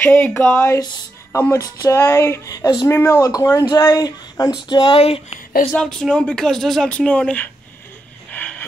Hey guys, I'm today it's me Millicorn Day, and today is afternoon because this afternoon,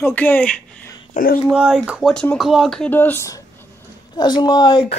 okay, and it's like what time o'clock it is? It's like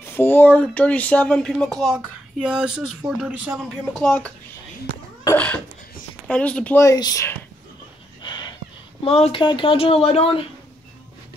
4:37 p.m. o'clock. Yes, it's 4:37 p.m. o'clock, and it's the place. Mom, can, can I turn the light on?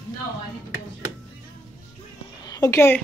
No, I need to go. Okay.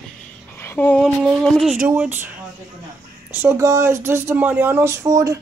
Let me, just do it. So guys, this is the Maniano's food.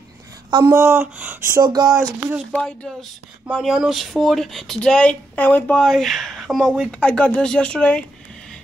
I'm uh so guys, we just buy this Maniano's food today and we buy I'm a week I got this yesterday.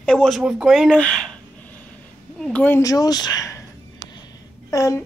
It was with green green juice and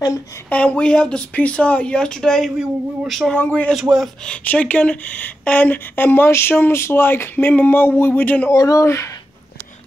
and and we have this pizza yesterday. We we were so hungry. It's with chicken and and mushrooms like me and my mom we, we didn't order.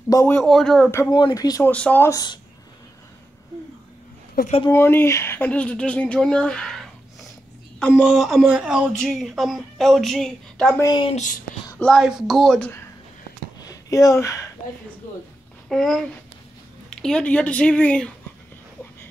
But we order a pepperoni pizza with sauce with pepperoni, and this is the Disney Junior. I'm a I'm a LG. I'm LG. That means life good. Yeah. Life is good. Mm-hmm. You're, you're the TV.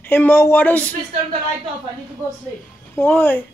Hey Mo, what is? Please turn the light off. I need to go sleep. Why?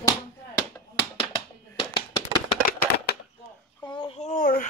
Because I'm tired. I wanna take a nap. Go. Oh, hold on.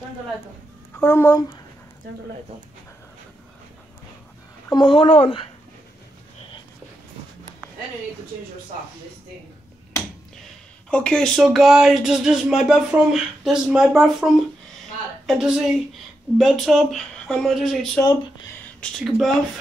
Turn the light off. Hold on, Mom. Turn the light off. I'm gonna hold on. And you need to change your sock. This thing. Okay, so guys, this, this is my bathroom. This is my bathroom. Mare. And this is a bed tub. I'm gonna just a tub to take a bath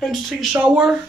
and to take a shower.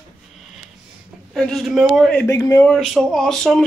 And this is the mirror, a big mirror, so awesome.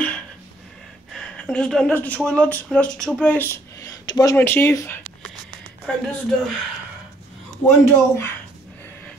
And this, and that's the toilet, and that's the toothpaste to brush my teeth. And this is the window.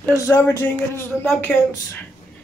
This is everything. This is the napkins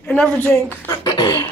and everything.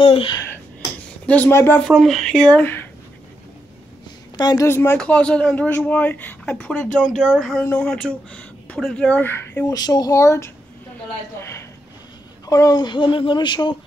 Uh, this is my bathroom here. And this is my closet, and the reason why I put it down there, I don't know how to put it there. It was so hard. Hold on, let me let me show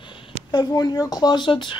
everyone your closet.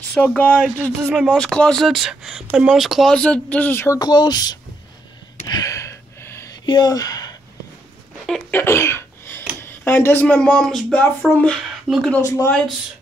So guys, this, this is my mom's closet. My mom's closet. This is her clothes. Yeah. and this is my mom's bathroom. Look at those lights.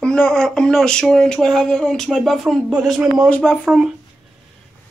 I'm not I'm not sure until I have it onto my bathroom, but this is my mom's bathroom.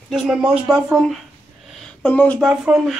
This is my mom's bathroom. My mom's bathroom.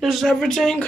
This is everything.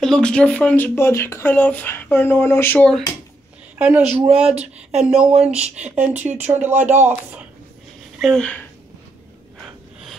It looks different, but kind of, I don't know, I'm not sure. And it's red and no orange until you turn the light off.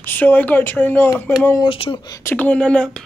So I got turned off. My mom wants to, to go on a nap.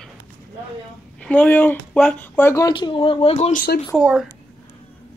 Love you. Love you. Why, why going to, where, where going to sleep for?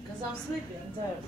Because I'm sleepy. I'm tired.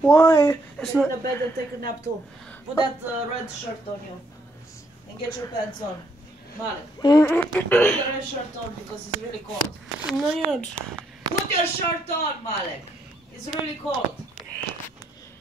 Why? It's Get in not, the bed and take a nap too. Put that uh, red shirt on you. And get your pants on. Mare. Put the red shirt on because it's really cold. not yet. Put your shirt on, Malik. It's really cold.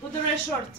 Put the red shirt.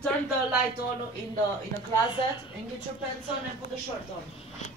Turn the light on in the in the closet and get your pants on and put the shirt on.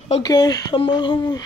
Okay, I'm, um,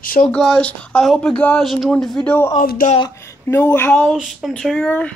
so guys, I hope you guys enjoyed the video of the new house interior.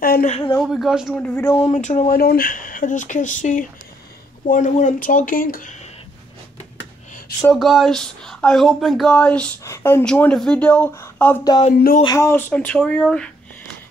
And, and I hope you guys enjoyed the video. Let me turn the light on. I just can't see when, when I'm talking. So guys, I hope you guys enjoyed the video of the new house interior.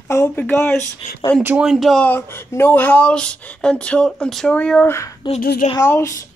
I hope you guys enjoyed the new house inter- interior. This, is the house.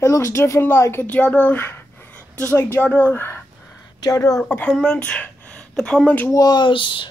It looks different like the other, just like the other, the other apartment. The apartment was,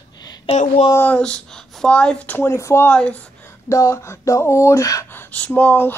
it was 525. The the old small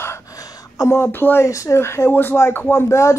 um uh, place. It, it was like one bed,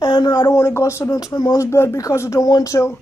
and I don't want to go sit into my mom's bed because I don't want to.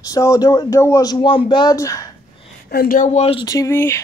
So there there was one bed, and there was the TV,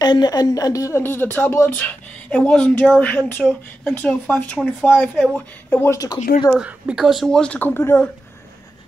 and and and, and the tablet. It wasn't there until until 525. It it was the computer because it was the computer.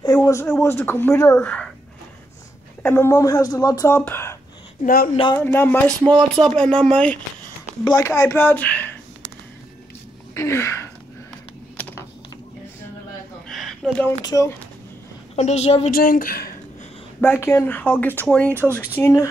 It was it was the computer. And my mom has the laptop. Not not not my small laptop and not my black iPad. Yes, turn the light on. Not that one too. And there's everything. Back in August 20 till 16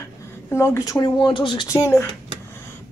and August 21 till 16.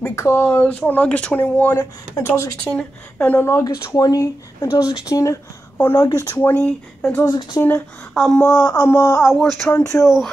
because on August 21 until 16 and on August 20 until 16 on August 20 until 16 I'm uh, I'm uh, I was trying to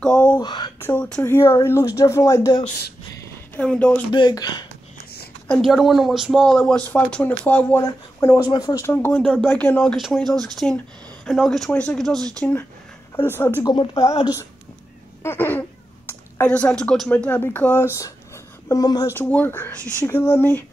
go to to here. It looks different like this. And that was big. And the other one was small. It was 525 when, when it was my first time going there. Back in August 20 2016 and August 22nd 2016 I just had to go my I just I just had to go to my dad because my mom has to work, so she can let me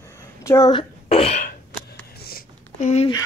there. mm.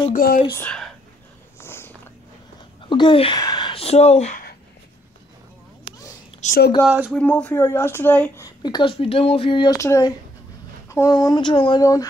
So guys, okay, so, so guys, we moved here yesterday because we did move here yesterday. Hold on, let me turn the light on.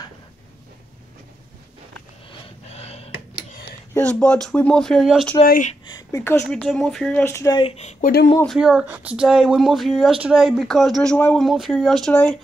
Yes, but we moved here yesterday because we did move here yesterday. We didn't move here today. We moved here yesterday because the reason why we moved here yesterday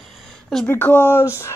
is because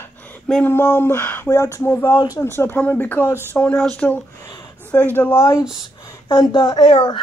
me and my mom we had to move out into the apartment because someone has to fix the lights and the air.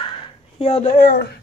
Yeah, the air.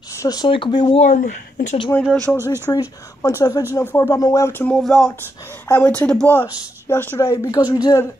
So, so it could be warm into 20 Chelsea Street once I fix the floor apartment we have to move out. And we took the bus yesterday because we did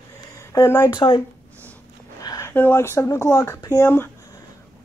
at nighttime. And like 7 o'clock p.m.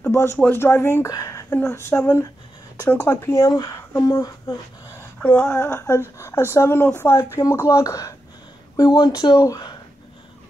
the bus was driving and uh, 7, 10 o'clock p.m. I'm, uh, at, at 7 or 5 p.m. o'clock we went to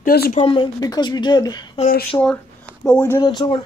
this apartment because we did. I'm not sure, but we did it till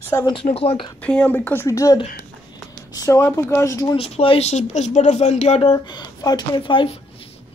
17 o'clock p.m. because we did. So I hope you guys enjoying this place. It's, it's better than the other 525,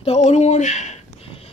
the older one.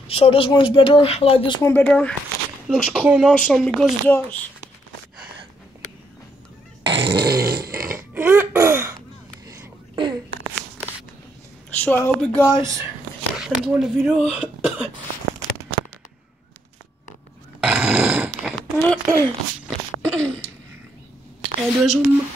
So this one's better. I like this one better. It looks cool and awesome because it does. So I hope you guys enjoying the video. and there's one,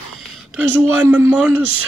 there's why my mom just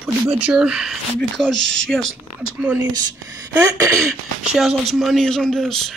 put the picture is because she has lots of monies. she has lots of monies on this.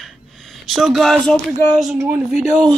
So guys, hope you guys enjoying the video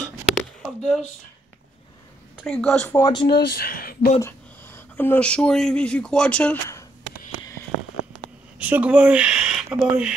of this. Thank you guys for watching this, but I'm not sure if, if you can watch it. So goodbye. Bye bye.